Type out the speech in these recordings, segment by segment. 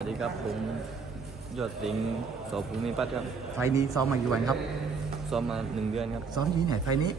สวัสดีครับผมยอดสิงห์โสภูมิพัฒน์ครับไฟล์นี้ซ้อมมากี่วันครับซ้อมมาหนึ่งเดือนครับซ้อมที่ไหนไฟล์นี้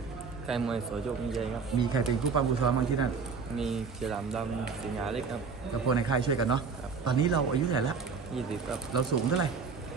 ค่ายมวยโสโจกมิใจครับ มีใครเป็นผู้ปั้มผู้ซ้อมบ้างที่นั่นมีเจรามดำสิงหาเล็กครับกับคนในค่ายช่วยกันเนาะครับ ตอนนี้เราอายุเท่าไหร่แล้วยี่สิบครับเราสูงเท่าไหร่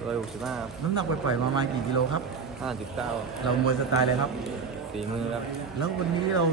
ร้อยหกสิบห้าน้ำหนักปล่อยๆประมาณกี่กิโลครับ ห้าสิบเก้าเรามวยสไตล์เลยครับ ฝีมือครับแล้ววันนี้เรา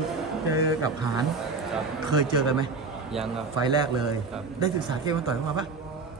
เจอกับหานครับเคยเจอกันไหมยังครับ ไฟล์แรกเลย ครับ ได้ศึกษาเกมมาต่อยเข้ามาปะ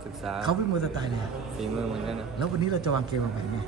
ศึกษาเขาเป็นมวยสไตล์เลยฝีมือเหมือนกันครับแล้ววันนี้เราจะวางเกมวางแผนไง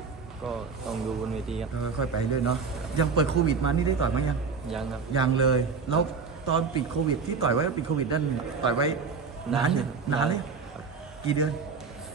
ก็ต้องดูบนเวทีครับก็ค่อยๆไปเรื่อยเนาะยังเปิดโควิดมานี่ได้ต่อยไหมยังยังครับยังเลยแล้วตอนปิดโควิด ที่ต่อยไว้ปิดโควิดนั่นต่อยไว้นานเนี่ยนานเลยครับกี่เดือน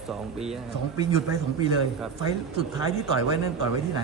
สองปีนะคสรับองปีหยุดไปสองปีเลยครับไฟล์สุดท้ายที่ต่อยไว้นั่นต่อยไว้ที่ไหน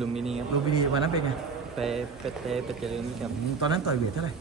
ลุมพินีครับลูมพินีวันนั้นเป็นไงไปเปเตเปเจริญนี่ครับอืมตอนนั้นต่อยเวทเท่าไหร่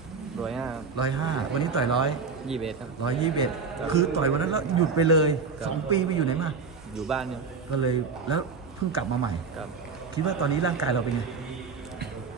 ร้อยห้าร้อยห้าวันนี้ต่อยร้อยยี่สิบเอ็ดครับ ร้อยยี่สิบเอ็ดครับคือต่อยวันนั้นแล้วหยุดไปเลยครับ สองปีไปอยู่ไหนมาอยู่บ้านเนี่ยก็เลยแล้วเพิ่งกลับมาใหม่ ครับ คิดว่าตอนนี้ร่างกายเราเป็นไง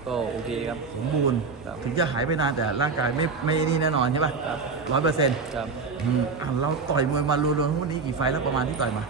ก็โอเคครับ สมบูรณ์ครับ ถึงจะหายไปนานแต่ร่างกายไม่ไม่นี่แน่นอนใช่ป่ะครับร้อยเปอร์เซ็นต์ครับเราต่อยมวยมารวมๆทั้งหมดนี้กี่ไฟล์แล้วประมาณที่ต่อยมา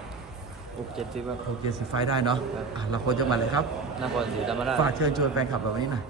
หกเจ็ดสิบครับโอเคสิบไฟล์ได้เนาะครับ อะเราควรจะมาเลยครับ นครศรีธรรมราชฝากเชิญชวนแฟนคลับเราวันนี้หน่อย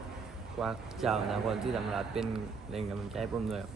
ควักเจ้านครศรีธรรมราชเป็นแรงกำลังใจให้ผมด้วยครับ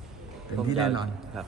เต็มที่แน่นอน ครับ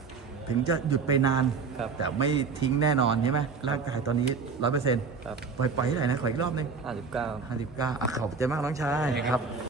ถึงจะหยุดไปนาน ครับ แต่ไม่ทิ้งแน่นอนใช่ไหมร่างกายตอนนี้ร้อยเปอร์เซ็นต์ครับปล่อยๆให้ไหนอยนะขออีกรอบหนึงห้าสิบเก้า ห้าสิบเก้าอะขอบใจมากน้องชายครับ